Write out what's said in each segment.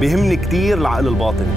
بيهمني كثير العقل الباطني.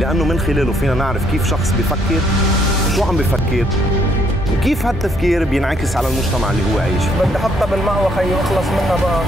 لأنه من خلاله فينا نعرف كيف شخص بيفكر شو عم بيفكر وكيف هالتفكير بينعكس على المجتمع اللي هو عايش فيه. بدي احطها بالمأوى خيي وأخلص منها بقى.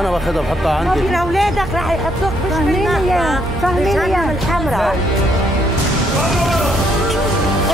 أنا بأخذها بحطها عندي. لأولادك رح يحطوك مش فهميني. يا فهميني. اياه الحمراء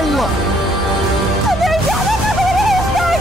أيوة.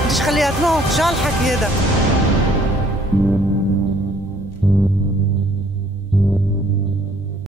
بديش خليها تموت شو هالحكي هذا